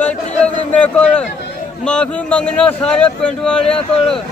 ਗਲਤੀ ਹੋ ਗਈ ਮੇਰੇ ਕੋਲ। ਮਾਫੀ ਮੰਗਣਾ ਸਾਰੇ ਪਿੰਡ ਵਾਲਿਆਂ ਕੋਲ।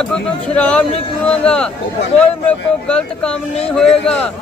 ਅੱਗੋਂ ਤੋਂ ਸ਼ਰਾਬ ਨਹੀਂ ਪੀਵਾਂਗਾ। ਕੋਈ ਮੇਰੇ ਕੋਲ ਗਲਤ ਕੰਮ ਨਹੀਂ ਹੋਏਗਾ।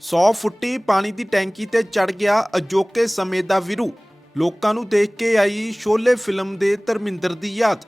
100 ਫੁੱਟੀ ਪਾਣੀ ਦੀ ਟੈਂਕੀ ਤੇ ਚੜ ਗਿਆ ਅਜੋਕੇ ਸਮੇਂ ਦਾ ਵਿਰੂ। ਲੋਕਾਂ ਨੂੰ ਦੇਖ ਕੇ ਆਈ ਸ਼ੋਲੇ ਫਿਲਮ ਦੇ ਧਰਮਿੰਦਰ ਦੀ ਯਾਦ।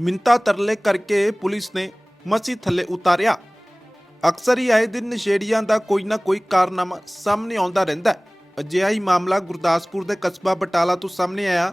ਮਿੰਤਾ ਤਰਲੇ ਕਰਕੇ ਪੁਲਿਸ ਨੇ ਮਸੀ ਥੱਲੇ ਉਤਾਰਿਆ। ਅਕਸਰ ਹੀ ਆਏ ਦਿਨ ਨਸ਼ੇੜੀਆਂ ਦਾ ਕੋਈ ਨਾ ਕੋਈ ਕਾਰਨਾਮਾ ਸਾਹਮਣੇ ਆਉਂਦਾ ਰਹਿੰਦਾ ਹੈ। ਅਜਿਹਾ ਹੀ ਮਾਮਲਾ ਗੁਰਦਾਸਪੁਰ ਦੇ ਕਸਬਾ ਬਟਾਲਾ ਤੋਂ ਸਾਹਮਣੇ ਆਇਆ।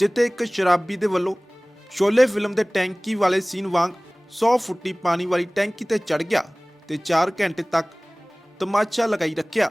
ਜਿੱਥੇ ਇੱਕ ਸ਼ਰਾਬੀ ਦੇ ਵੱਲੋਂ ਸ਼ੋਲੇ ਫਿਲਮ ਦੇ ਟੈਂਕੀ ਵਾਲੇ ਸੀਨ ਵਾਂਗ 100 ਫੁੱਟੀ ਪਾਣੀ ਵਾਲੀ ਟੈਂਕੀ ਤੇ ਚੜ ਗਿਆ ਤੇ 4 ਘੰਟੇ ਤੱਕ ਤਮਾਸ਼ਾ ਲਗਾਈ ਰੱਖਿਆ।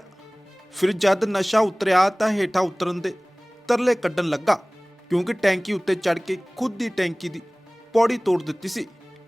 ਫਿਰ ਜਦ ਨਸ਼ਾ ਉਤਰਿਆ ਤਾਂ ਹੇਠਾਂ ਉਤਰਨ ਦੇ ਤਰਲੇ ਕੱਢਣ ਲੱਗਾ, ਕਿਉਂਕਿ ਟੈਂਕੀ ਉੱਤੇ ਚੜ ਕੇ ਖੁਦ ਦੀ ਟੈਂਕੀ ਦੀ ਪੌੜੀ ਤੋੜ ਦਿੱਤੀ ਸੀ,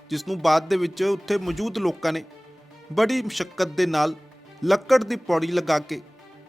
ਜਿਸ ਨੂੰ ਬਾਅਦ ਦੇ ਵਿੱਚ ਉੱਥੇ ਮੌਜੂਦ ਲੋਕਾਂ ਨੇ ਬੜੀ ਮੁਸ਼ਕਲ ਦੇ ਨਾਲ ਲੱਕੜ ਦੀ ਪੌੜੀ ਲਗਾ ਕੇ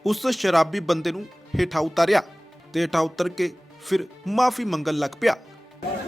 ਉਸ ਸ਼ਰਾਬੀ ਬੰਦੇ ਨੂੰ ਹੇਠਾਂ ਉਤਾਰਿਆ ਤੇ ਹੇਠਾਂ ਉਤਰ ਕੇ ਫਿਰ ਮਾਫੀ ਮੰਗਣ ਲੱਗ ਪਿਆ।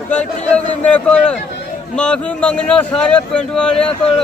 ਗਲਤੀ ਹੋ ਗਈ ਮੇਰੇ ਕੋਲ। ਮਾਫੀ ਮੰਗਣਾ ਸਾਰੇ ਪਿੰਡ ਵਾਲਿਆਂ ਕੋਲ।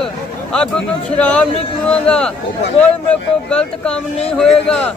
ਅੱਗੋਂ ਤੋਂ ਸ਼ਰਾਬ ਨਹੀਂ ਪੀਵਾਂਗਾ। ਕੋਈ ਮੇਰੇ ਕੋਲ ਗਲਤ ਕੰਮ ਨਹੀਂ ਹੋਏਗਾ।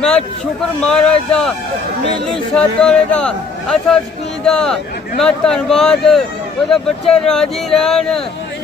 ਮੈਂ ਸ਼ੁਕਰ ਮਹਾਰਾਜ ਦਾ ਨੀਲੀ ਛੱਤ ਵਾਲੇ ਦਾ ਐਸਐਸਪੀ ਦਾ। ਮੈਂ ਧੰਨਵਾਦ। ਉਹਦੇ ਬੱਚੇ ਰਾਜੀ ਰਹਿਣ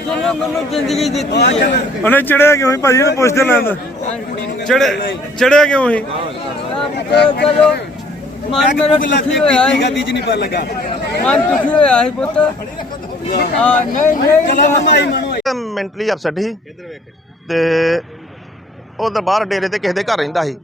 ਜਿਹਨੇ ਮੈਨੂੰ ਜ਼ਿੰਦਗੀ ਦਿੱਤੀ ਹੈ। ਉਹਨੇ ਚੜਿਆ ਕਿਉਂ ਸੀ ਭਾਜੀ? ਇਹਨੂੰ ਪੁੱਛਦੇ ਲੈਂਦਾ ਚੜੇ ਚੜਿਆ ਕਿਉਂ ਸੀ? ਚਲੋ ਮਨ ਮੇਰਾ ਦੁਖੀ ਹੋਇਆ ਸੀ। ਗੱਡੀ 'ਚ ਨਹੀਂ ਪਰ ਲੱਗਾ। ਮਨ ਦੁਖੀ ਹੋਇਆ ਸੀ ਪੁੱਤ। ਆ ਨਹੀਂ ਨਹੀਂ ਮੈਂਟਲੀ ਅਪਸੈਟ ਸੀ। ਤੇ ਉਹ ਤਾਂ ਬਾਹਰ ਡੇਰੇ ਤੇ ਕਿਸੇ ਦੇ ਘਰ ਰਹਿੰਦਾ ਸੀ।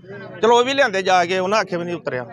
ਚਲੋ ਉਹ ਵੀ ਲਿਆਂਦੇ ਜਾ ਕੇ ਉਹਨਾਂ ਆਖੇ ਵੀ ਨਹੀਂ ਉਤਰਿਆ।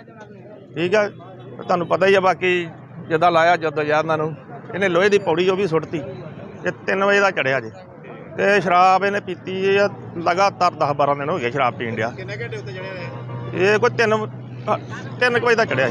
ਠੀਕ ਆ। ਤੁਹਾਨੂੰ ਪਤਾ ਹੀ ਆ ਬਾਕੀ ਜਦਾਂ ਲਾਇਆ ਜਦੋਂ ਯਾਰ ਇਹਨਾਂ ਨੂੰ ਇਹਨੇ ਲੋਹੇ ਦੀ ਪੌੜੀ ਉਹ ਵੀ ਸੁੱਟਤੀ। ਤੇ 3 ਵਜੇ ਦਾ ਚੜਿਆ ਜੇ। ਤੇ ਸ਼ਰਾਬ ਇਹਨੇ ਪੀਤੀ ਆ ਲਗਾਤਾਰ 10 12 ਦਿਨ ਹੋ ਗਏ ਸ਼ਰਾਬ ਪੀਣ ਡਿਆ। ਕਿੰਨੇ ਘੰਟੇ ਉੱਤੇ ਚੜਿਆ ਇਹ? ਕੋਈ 3 3 ਵਜੇ ਦਾ ਚੜਿਆ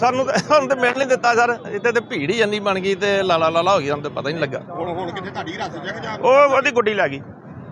ਸਾਨੂੰ ਤਾਂ ਸਾਨੂੰ ਤਾਂ ਮਿਲ ਨਹੀਂ ਦਿੱਤਾ ਸਰ। ਇੱਥੇ ਤੇ ਭੀੜ ਹੀ ਇੰਨੀ ਬਣ ਗਈ ਤੇ ਲਾਲਾ ਲਾਲਾ ਹੋ ਗਈ ਸਾਨੂੰ ਤਾਂ ਪਤਾ ਹੀ ਨਹੀਂ ਲੱਗਾ। ਹੁਣ ਹੁਣ ਕਿੱਥੇ ਤੁਹਾਡੀ ਰੱਸ ਜਗ ਜਾ ਉਹ ਉਹਦੀ ਗੁੱਡੀ ਲੈ ਗਈ।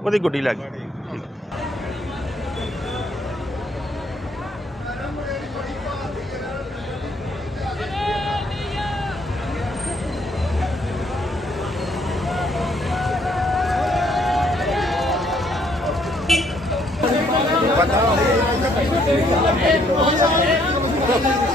ਉਹਦੀ ਗੁੱਡੀ ਲੈ ਗਈ।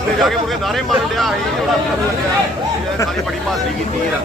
ਤੇ ਜਾ ਕੇ ਮੁਰਗੇ ਨਾਰੇ ਮਾਰ ਲਿਆ ਇਹ ਸਾਰੀ ਬੜੀ ਮਾਸੀ ਕੀਤੀ ਆ।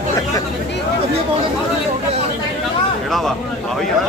ਕਿਹੜਾ ਵਾ, ਆਹੋ ਹੀ ਆ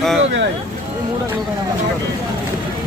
ਨਾ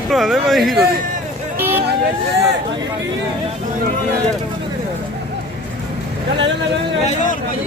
ਭਰਾ ਦੇ ਮੈਂ ਹੀਰੋ ਦੀ